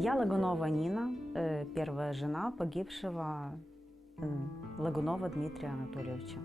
Я Лагунова Нина, э, первая жена погибшего э, Лагунова Дмитрия Анатольевича.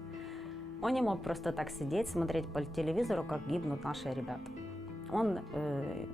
Он не мог просто так сидеть, смотреть по телевизору, как гибнут наши ребята. Он э,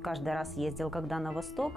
каждый раз ездил, когда на восток,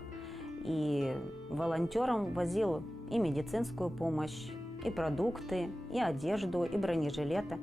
и волонтерам возил и медицинскую помощь, и продукты, и одежду, и бронежилеты.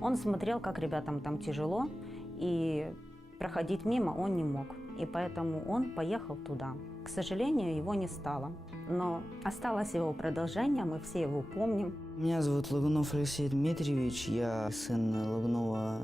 Он смотрел, как ребятам там тяжело, и проходить мимо он не мог. И поэтому он поехал туда. К сожалению, его не стало. Но осталось его продолжение, мы все его помним. Меня зовут Лагунов Алексей Дмитриевич, я сын Лагунова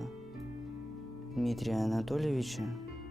Дмитрия Анатольевича.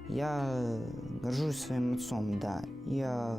Я горжусь своим отцом, да. Я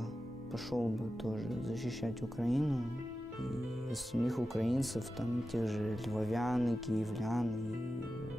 пошел бы тоже защищать Украину и самих украинцев, там тех же львовян киевлян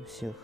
и всех.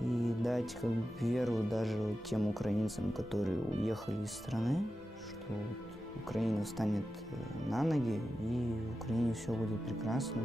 И дать как бы веру даже тем украинцам, которые уехали из страны, что вот Украина встанет э, на ноги и в Украине все будет прекрасно.